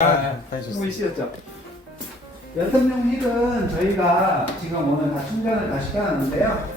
아, 보이시죠? 연습용 힐은 저희가 지금 오늘 다 충전을 다 시켜놨는데요.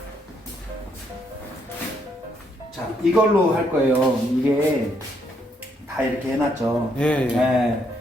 자, 이걸로 할 거예요. 이게 다 이렇게 해놨죠. 예, 예. 네.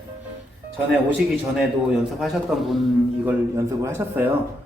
전에 오시기 전에도 연습하셨던 분 이걸 연습을 하셨어요.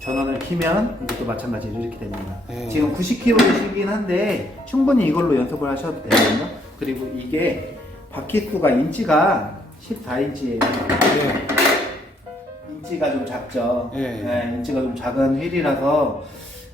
전원을 키면 이것도 마찬가지로 이렇게 됩니다. 예. 지금 90kg이긴 한데 충분히 이걸로 연습을 하셔도 되거든요. 그리고 이게 바퀴 수가 인치가 14인치예요. 예. 인치가 좀 작죠. 예. 네, 인치가 좀 작은 휠이라서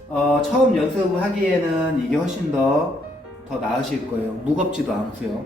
어, 처음 연습하기에는 이게 훨씬 더, 더 나으실 거예요. 무겁지도 않고요.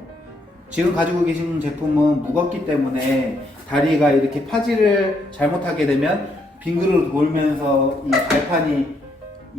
지금 가지고 계신 제품은 무겁기 때문에 다리가 이렇게 파지를 잘못하게 되면 빙그르 돌면서 이 발판이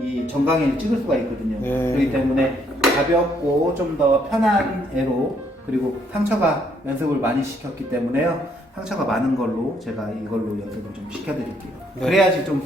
이 정강이를 찍을 수가 있거든요. 네. 그렇기 때문에 가볍고 좀 더 편한 애로 그리고 상처가 연습을 많이 시켰기 때문에요. 상처가 많은 걸로 제가 이걸로 연습을 좀 시켜드릴게요. 네. 그래야지 좀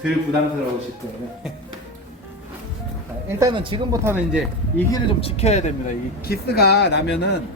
덜 부담스러우실 거예요. 자, 일단은 지금부터는 이제 이 힐을 좀 지켜야 됩니다. 이 기스가 나면은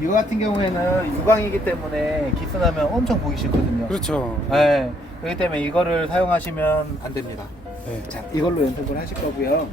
이거 같은 경우에는 유광이기 때문에 기스 나면 엄청 보기 싫거든요. 그렇죠. 네. 그렇기 때문에 이거를 사용하시면 안 됩니다. 네. 자, 이걸로 연습을 하실 거고요.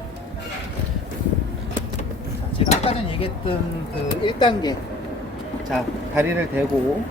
자, 제가 아까 전에 얘기했던 그 1단계. 자, 다리를 대고,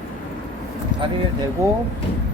다리를 대고,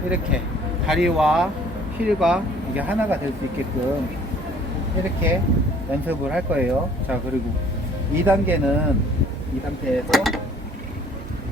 이렇게 다리와 힐과 이게 하나가 될 수 있게끔 이렇게 연습을 할 거예요. 자, 그리고 2단계는 이 상태에서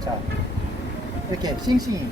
자, 이렇게 싱싱히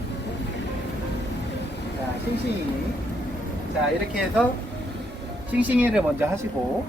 자, 싱싱이. 자, 이렇게 해서 싱싱이를 먼저 하시고.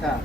자,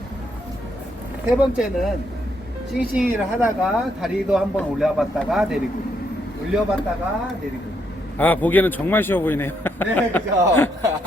세 번째는 싱싱이를 하다가 다리도 한번 올려봤다가 내리고. 올려봤다가 내리고. 아 보기에는 정말 쉬워 보이네요. 네, 그죠.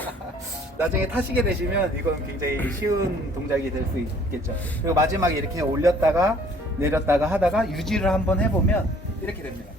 나중에 타시게 되시면 이건 굉장히 쉬운 동작이 될 수 있겠죠. 그리고 마지막에 이렇게 올렸다가 내렸다가 하다가 유지를 한번 해보면 이렇게 됩니다.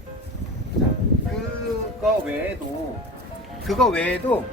자, 그거 외에도 그거 외에도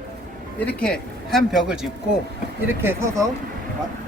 이렇게 한 벽을 짚고 이렇게 서서 와-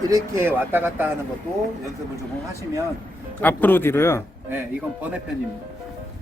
이렇게 왔다 갔다 하는 것도 연습을 조금 하시면 좀 앞으로 뒤로요? 네, 이건 번외편입니다.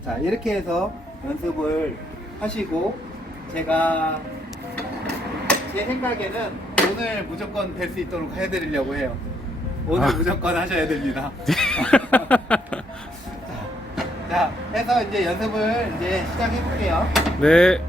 자, 이렇게 해서 연습을 하시고 제가 제 생각에는 오늘 무조건 될 수 있도록 해드리려고 해요. 오늘 아. 무조건 하셔야 됩니다. 자, 해서 이제 연습을 이제 시작해 볼게요. 네.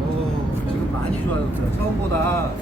오, 지금 많이 좋아졌어요. 처음보다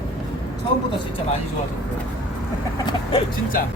처음보다 진짜 많이 좋아졌어요. 진짜.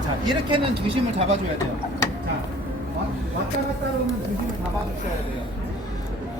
자, 이렇게는 중심을 잡아줘야 돼요. 자, 와- 왔다 갔다 하면 중심을 잡아주셔야 돼요.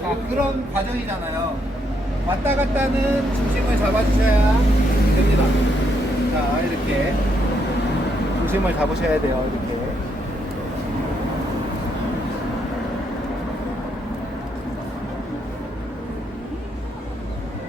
자, 그런 과정이잖아요. 왔다 갔다는 중심을 잡아주셔야 됩니다. 자, 이렇게 중심을 잡으셔야 돼요. 이렇게.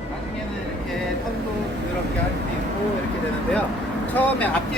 나중에는 이렇게 턴도 부드럽게 할 수 있고 이렇게 되는데요.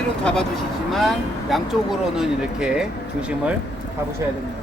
앞뒤로 잡아주시지만 양쪽으로는 이렇게 중심을 잡으셔야 됩니다.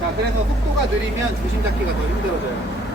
자, 그래서 속도가 느리면 중심 잡기가 더 힘들어져요.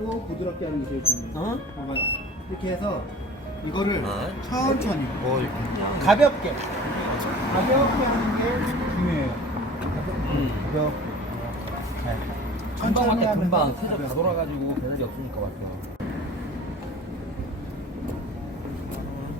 하고 부드럽게 하는 게 제일 중요해요. 어? 봐봐요. 이렇게 해서 이거를 아, 천천히 뭐 이렇게 가볍게 가볍게 하는 게 중요해요. 가볍게 음. 가볍게. 네. 금방밖에 하면서 금방 세적 가볍게. 다 돌아가지고 배달이 없으니까 맞죠.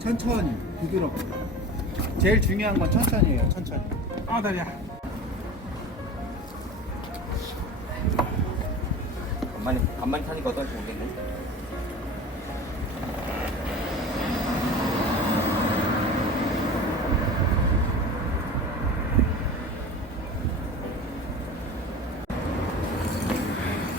천천히 부드럽게. 제일 중요한 건 천천히예요. 천천히. 아 다리야. 간만에 간만에 타니까 어떨지 모르겠네.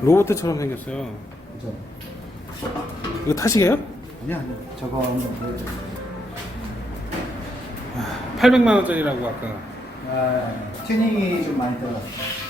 로봇처럼 생겼어요. 그죠? 이거 타시게요? 아니야, 아니야. 저거 한번 보여줘. 800만 원짜리라고 아까. 아, 튜닝이 좀 많이 들어갔어.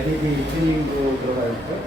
LED 튜닝도 들어가 있고.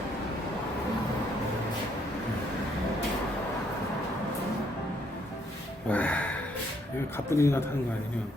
와, 이거 가쁘니나 타는 거 아니면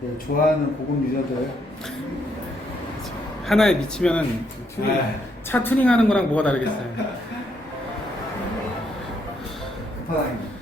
네, 좋아하는 고급 유저들. 하나에 미치면은 튜닝, 아. 차 튜닝하는 거랑 뭐가 다르겠어요? 급하다입니다.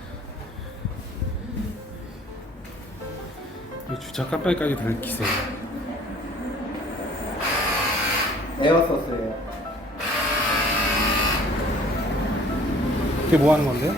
이 주차 깜빡이까지 달 기세. 에어서스예요. 이게 뭐 하는 건데요?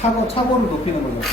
차고 차고를 높이는 거죠.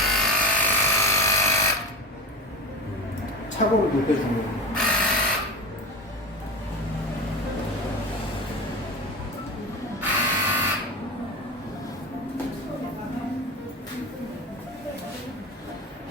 차고를 높여주는 거죠.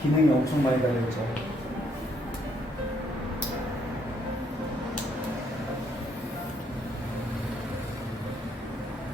기능이 엄청 많이 달려있죠.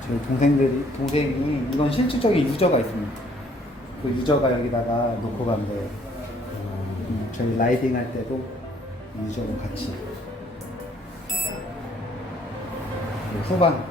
저희 동생들이 동생이 이건 실질적인 유저가 있습니다. 그 유저가 여기다가 놓고 간 거예요. 음, 저희 라이딩 할 때도 유저랑 같이 그리고 후방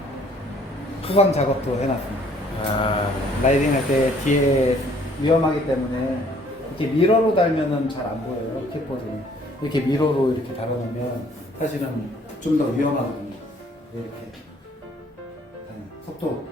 후방 작업도 해놨습니다. 아, 라이딩 할 때 뒤에 위험하기 때문에 이렇게 미러로 달면은 잘 안 보여요 킥보드는 이렇게 미러로 이렇게 달아놓으면 사실은 좀 더 위험하거든요. 이렇게 네, 속도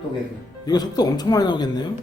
속도계도 이거 속도 엄청 많이 나오겠네요?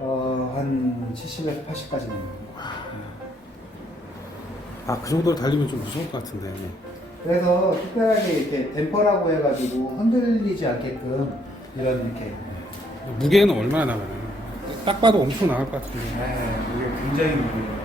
어 한 70에서 80까지 나옵니다. 아, 그 정도로 달리면 좀 무서울 것 같은데. 그래서 특별하게 이렇게 댐퍼라고 해가지고 흔들리지 않게끔 이런 이렇게 무게는 얼마나 나가나요? 딱 봐도 엄청 나갈 것 같은데. 네, 이게 굉장히 무거워요.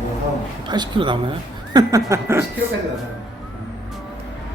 무거워서 80kg 나오나요? 10kg까지 나가요.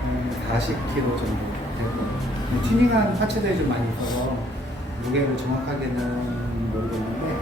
음, 40kg 정도 되고 튜닝한 하체들이 좀 많이 있어서 무게를 정확하게는 모르겠는데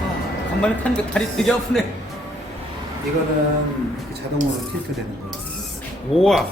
아, 간만에 타니까 다리 되게 아프네. 이거는 이렇게 자동으로 틸트 되는 거예요. 우와.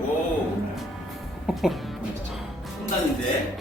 오. 혼나는데?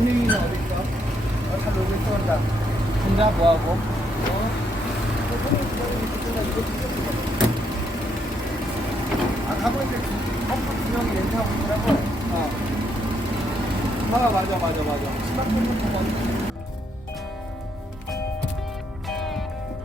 아, 동민이는 어디 있어? 어, 잘 놀고 있어 혼자. 혼자 뭐하고? 아, 가고 있는데 한국 두 명이 렌트하고 있더라고. 어. 아, 맞아, 맞아, 맞아. 스마트폰 보고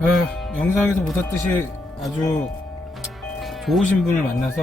아, 영상에서 보셨듯이 아주 좋으신 분을 만나서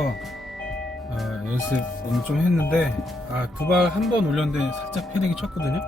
아, 연습 오늘 좀 했는데 아, 두발 한 번 올렸는데 살짝 패딩이 쳤거든요.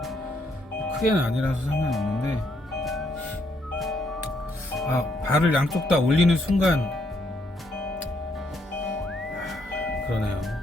크게는 아니라서 상관없는데 아, 발을 양쪽 다 올리는 순간 아, 그러네요. 좀.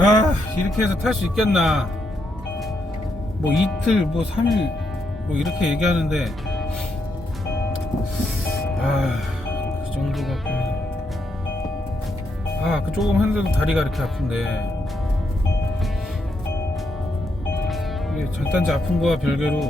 아 이렇게 해서 탈 수 있겠나 뭐 이틀 뭐 3일 뭐 이렇게 얘기하는데 아그 조금 했는데도 다리가 이렇게 아픈데. 이게 절단지 아픈 거와 별개로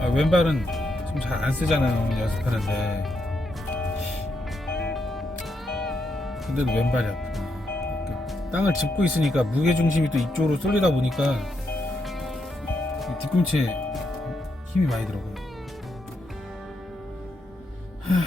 아, 왼발은 좀 잘 안 쓰잖아요 연습하는데. 근데도 왼발이 이렇게 땅을 짚고 있으니까 무게 중심이 또 이쪽으로 쏠리다 보니까 이 뒤꿈치에 힘이 많이 들어가요. 하...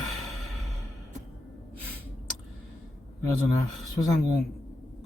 그나저나 소상공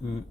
그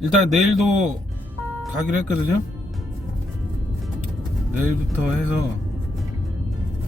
일단 내일도 가기로 했거든요. 내일부터 해서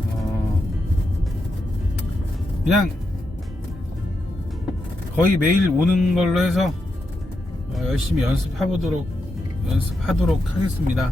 어, 그냥 거의 매일 오는 걸로 해서 어, 열심히 연습해보도록 연습하도록 하겠습니다.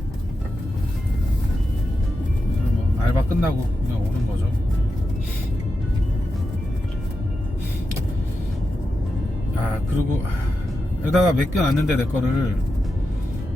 알바 끝나고 그냥 오는 거죠. 아 그리고 여기다가 맡겨놨는데 내 거를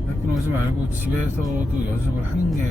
맡겨놓지 말고 집에서도 연습을 하는 게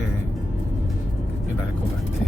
그게 나을 것 같아.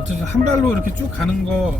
어쨌든 한 발로 이렇게 쭉 가는 거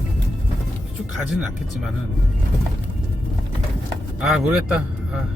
쭉 가지는 않겠지만은 아 모르겠다 아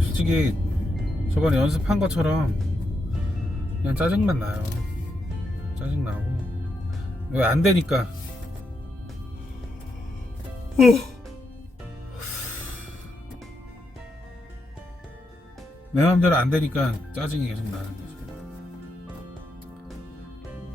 솔직히 저번에 연습한 것처럼 그냥 짜증만 나요 짜증 나고 왜 안 되니까 내 마음대로 안 되니까 짜증이 계속 나는 거죠.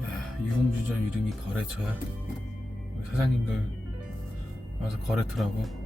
야, 유공주점 이름이 거래처야. 우리 사장님들 와서 거래투라고.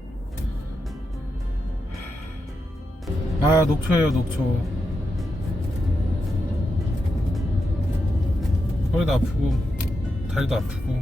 아, 녹초예요, 녹초. 허리도 아프고, 다리도 아프고.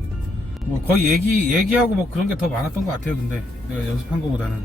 뭐 거의 얘기 얘기하고 뭐 그런 게 더 많았던 것 같아요. 근데 내가 연습한 거보다는.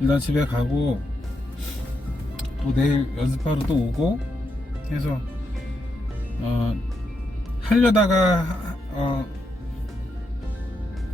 일단 집에 가고 또 내일 연습하러 또 오고 해서 어 하려다가 어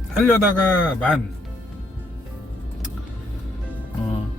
하려다가만 어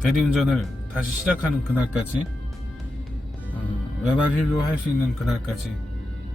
대리운전을 다시 시작하는 그날까지 어, 외발 힐로 할 수 있는 그날까지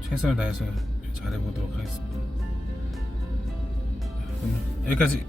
최선을 다해서 잘해보도록 하겠습니다. 그럼 여기까지